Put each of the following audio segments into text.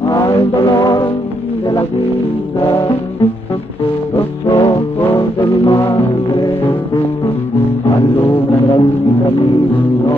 al dolor de la vida. Los ojos de mi madre alumbran mi camino,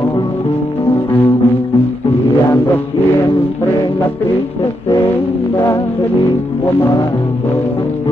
guiando siempre la triste senda de mi amado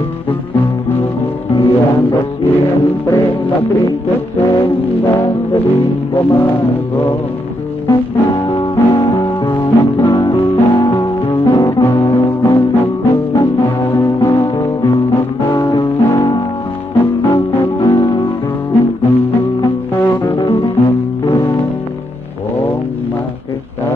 guiando siempre la triste senda del hijo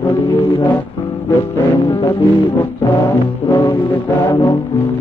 amado de tentativos astro y lejano,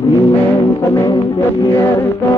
inmensamente abierto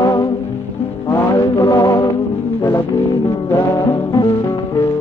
al dolor de la vida.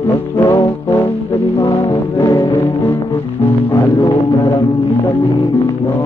Los ojos de mi madre alumbran mi camino,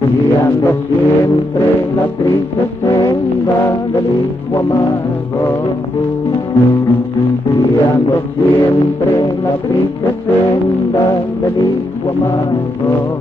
guiando siempre la triste senda del hijo amado siempre la triste senda del hijo amado.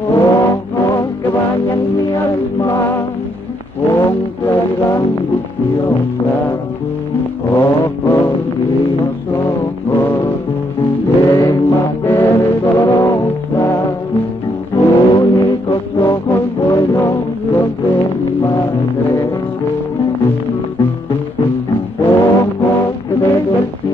Ojos que bañan mi alma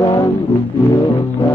ciudad angustiosa,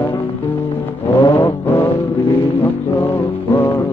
ojos, grinos ojos,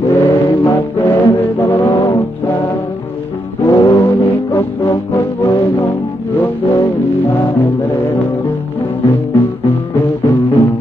de mater dolorosa, únicos ojos buenos, los de mi madre.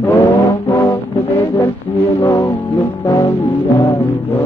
Ojos que desde el cielo me están mirando.